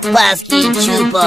Plasky Chupo.